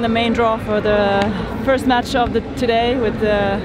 Now the main draw for the first match of the today with the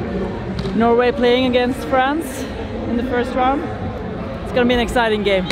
Norway playing against France in the first round. It's gonna be an exciting game.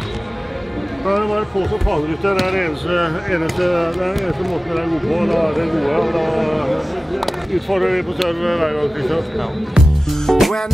Da er det bare på som fader ute. Det er det eneste, eneste, er den eneste måten dere er gode på. Da er dere gode, og da utfordrer vi på serve hver gang. Christian. When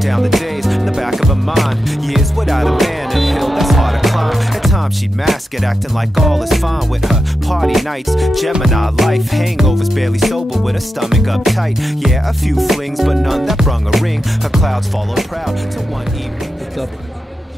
Down the days in the back of a mind. Years without a man, a hill that's hard to climb. At times she'd mask it, acting like all is fine with her. Party nights, Gemini life, hangovers, barely sober with her stomach uptight. Yeah, a few flings, but none that brung a ring. Her clouds follow proud to one evening.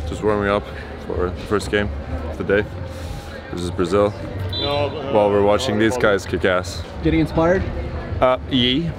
just warming up for the first game of the day. This is Brazil. While we're watching these guys kick ass. Getting inspired? Uh, Yi.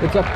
What's up?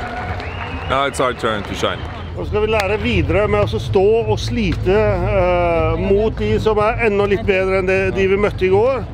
Now it's our turn to shine. Nå skal vi lære videre med å stå og slite uh, mot de som er enda litt bedre enn de vi møtte i går.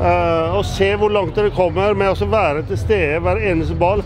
Uh, og se hvor langt dere kommer med å være til stede hver eneste ball.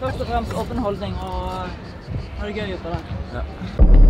Først og fremst åpen holdning og ha det gøy utpå der. Og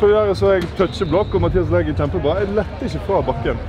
på gjøre så jeg toucher blokk, og Mathias legger kjempebra. Jeg letter ikke fra bakken.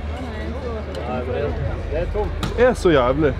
Det er tungt. Det er så jævlig.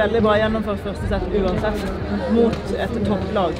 Veldig bra gjennomført første sett uansett, mot et topplag.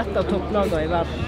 Et av topplagene i verden.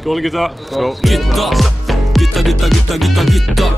Skål, gutta. Skål. Gutta, gutta, gutta, gutta, gutta,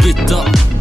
gutta,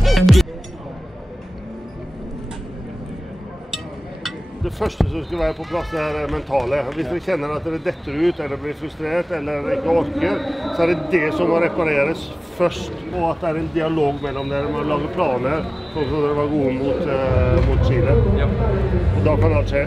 første som skal være på plass, det er det mentale. Hvis dere kjenner at dere detter ut eller blir frustrert eller ikke orker, så er det det som må repareres først. Og at det er en dialog mellom dere med å lage planer, sånn som dere var gode mot, uh, mot Chile. Og da kan alt skje.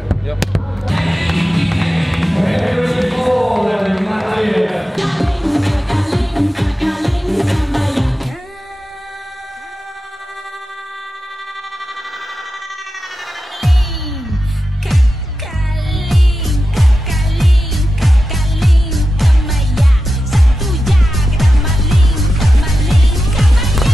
William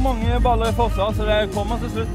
Jeg har vært på mange baller i forsvar, så det kommer til slutt.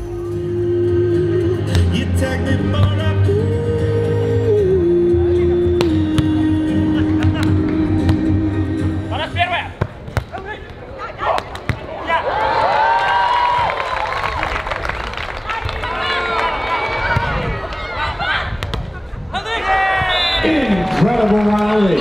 Incredible Riley.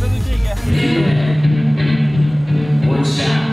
One shot.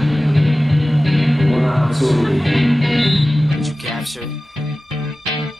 One opportunity. Did you capture? it?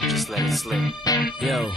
Just let it slip. Yo.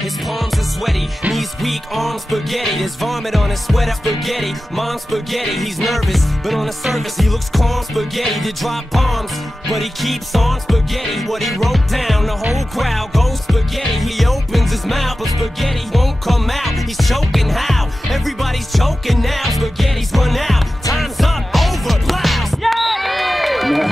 His palms are sweaty, knees weak, arms spaghetti. There's vomit on his sweater, spaghetti. Mom spaghetti, he's nervous, but on the surface he looks calm spaghetti to drop bombs. But he keeps on spaghetti. What he wrote down, the whole crowd goes spaghetti. He opens his mouth, but spaghetti won't come.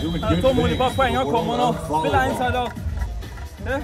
Doing good things. insider. Eh?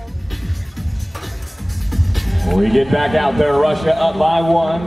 We get back out there. Russia up by one.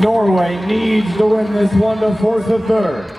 Norway needs to win this one to force a third.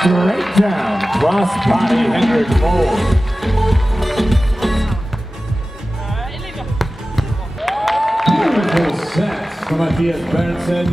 Straight down, cross body, Hendrik Mol. Beautiful set from Mathias Berntsen.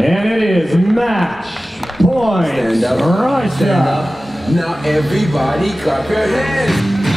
And it is match point. Stand up. Russia. Stand up. Now everybody clap your hands.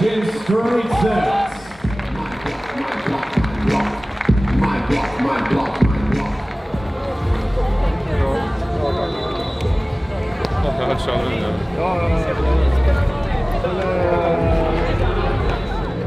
Match in straight sets.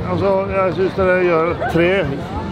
Altså, jeg syns dere gjør tre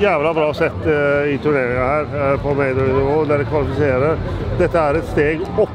jævla bra sett eh, i turneringa her eh, på major-nivå. Dere kvalifiserer. Dette er et steg opp.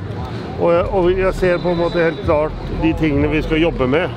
Og, jeg- og jeg ser på en måte helt klart de tingene vi skal jobbe med.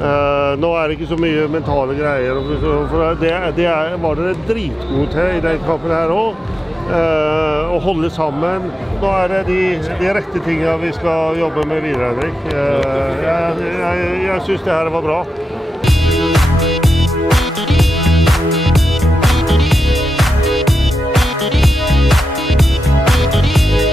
Eh, nå er det ikke så mye mentale greier. For, det, det er, var dere dritgode til i den kampen her òg. å holde sammen. Nå er det de, de rette tingene vi skal jobbe med videre, Henrik. Uh, jeg jeg, jeg syns det her var bra.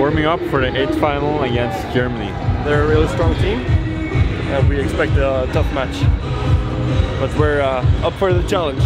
Warming up for the eighth final against Germany. They're a really strong team, and we expect a tough match. But we're uh, up for the challenge.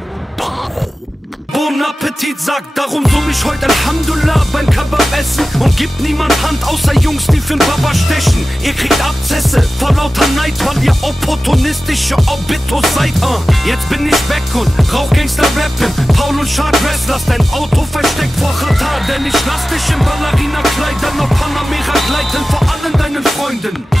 Bon Appetit sagt, darum summ ich heute Alhamdulillah beim Kebab essen und gibt niemand Hand außer Jungs, die für'n Papa stechen. Ihr kriegt Abzesse vor lauter Neid, weil ihr opportunistische Obitos seid. Uh. Jetzt bin ich back und rauch Gangster rappen. Paul und Shark Wrestlers, dein Auto versteckt vor Qatar, denn ich lass dich in Ballerina-Kleidern auf Panamera gleiten vor allen deinen Freunden.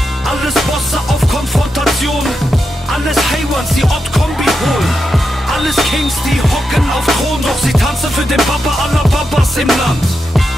Auf Thron, doch sie tanzen für den Papa aller Babas im Land.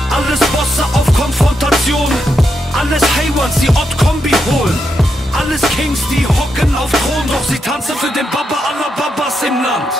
Alles Bosse auf Konfrontation, alles Haywans, die Ott-Kombi holen. Alles Kings, die hocken auf Thron, doch sie tanzen für den Papa aller Babas im Land.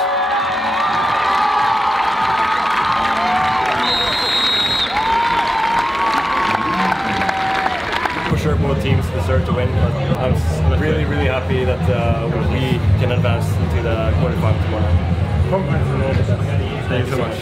Sure, both teams deserve to win, but I'm really, really happy that uh, we can advance into the quarterfinal tomorrow. Thank you so much.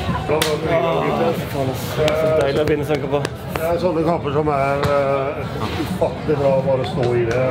Så deilig å begynne å snakke på. Det er sånne kamper som er uh, ufattelig bra å bare stå i det.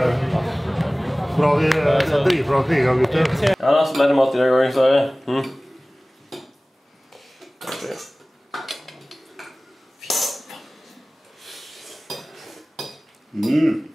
Bra vi driver fra kriga, gutter. Ja, da, så ble det mat i dag òg, sa mm. Mm.